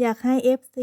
อยากให้ FC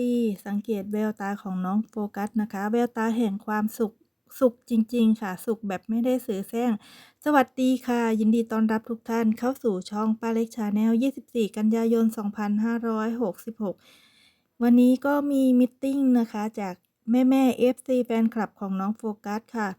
สังเกตแววตาของน้องโฟกัสนะคะ แววตาแห่งความสุขสุขจริง ๆ ค่ะ สุขแบบไม่ได้เสแสร้งสวัสดีค่ะ ยินดีต้อนรับทุกท่านเข้าสู่ช่องป้าเล็กชาแนล 24 กันยายน 2566 วันนี้ก็มีมิตติงนะคะ จากแม่ๆ FC แฟนคลับของน้องโฟกัสค่ะ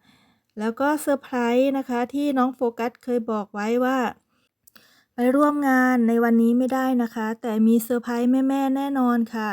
แล้วก็เซอร์ไพรส์นะคะที่น้องโฟกัสเคยบอกไว้ว่า ร่วมงานในวันนี้ไม่ได้นะคะ แต่มีเซอร์ไพรส์แม่ ๆ แน่นอนค่ะ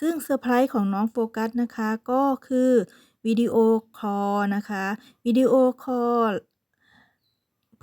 ซึ่งเซอร์ไพรส์ของน้องโฟกัสนะคะ ก็คือวิดีโอคอลนะคะวิดีโอคอล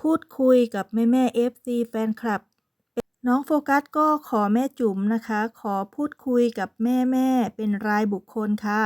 พูดคุยกับแม่ๆ FC แฟนคลับ น้องโฟกัสก็ขอแม่จุ๋มนะคะ ขอพูดคุยกับแม่ๆเป็นรายบุคคลค่ะ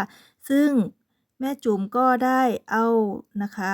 ซึ่งแม่จุ๋มก็ได้เอานะคะ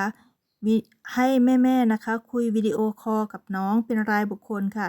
ให้แม่ๆนะคะ คุยวิดีโอคอลกับน้องเป็นรายบุคคลค่ะ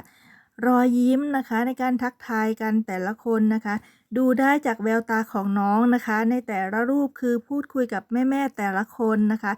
รอยยิ้มนะคะในการทักทายกันแต่ละคนนะคะ ดูได้จากแววตาของน้องนะคะ ในแต่ละรูปคือพูดคุยกับแม่ๆแต่ละคนนะคะ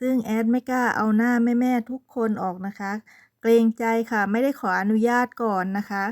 ซึ่งแอดไม่กล้าเอาหน้าแม่ๆทุกคนออกนะคะ เกรงใจค่ะไม่ได้ขออนุญาตก่อนนะคะ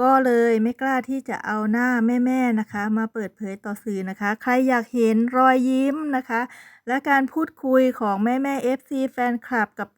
ก็เลยไม่กล้าที่จะเอาหน้าแม่ๆนะคะ มาเปิดเผยต่อสื่อนะคะ ใครอยากเห็นรอยยิ้มนะคะ และการพูดคุยของแม่ๆ FC แฟนคลับกับ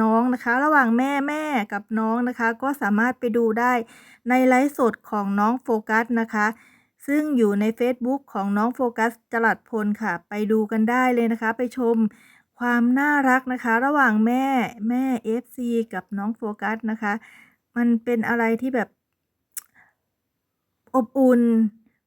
น้องนะคะ ระหว่างแม่ๆกับน้องนะคะ ก็สามารถไปดูได้ในไลฟ์สดของน้องโฟกัสนะคะ ซึ่งอยู่ในเฟซบุ๊กของน้องโฟกัสจรัสพลค่ะ ไปดูกันได้เลยนะคะ ไปชมความน่ารักนะคะ ระหว่างแม่แม่ FC กับน้องโฟกัสนะคะ มันเป็นอะไรที่แบบ อบอุ่น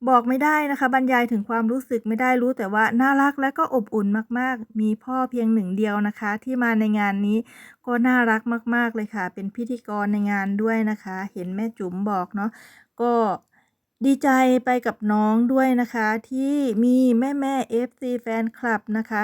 บอกไม่ได้นะคะ บรรยายถึงความรู้สึกไม่ได้รู้แต่ว่าน่ารักและก็อบอุ่นมากๆ มีพ่อเพียงหนึ่งเดียวนะคะ ที่มาในงานนี้ก็น่ารักมากๆเลยค่ะ เป็นพิธีกรในงานด้วยนะคะ เห็นแม่จุ๋มบอกเนาะก็ดีใจไปกับน้องด้วยนะคะ ที่มีแม่ๆ FC แฟนคลับนะคะ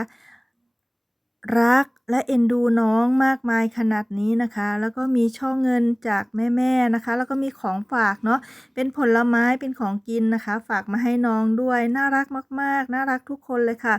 รักและเอ็นดูน้องมากมายขนาดนี้นะคะ แล้วก็มีช่องเงินจากแม่ๆนะคะ แล้วก็มีของฝากเนาะ เป็นผลไม้ เป็นของกินนะคะ ฝากมาให้น้องด้วย น่ารักมากๆ น่ารักทุกคนเลยค่ะ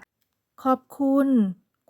ขอบคุณ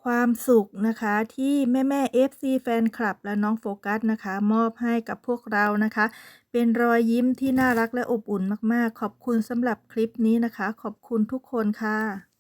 ความสุขนะคะที่แม่ๆ FC แฟนคลับและน้องโฟกัสนะคะ มอบให้กับพวกเรานะคะ เป็นรอยยิ้มที่น่ารักและอบอุ่นมากๆ ขอบคุณสำหรับคลิปนี้นะคะ ขอบคุณทุกคนค่ะ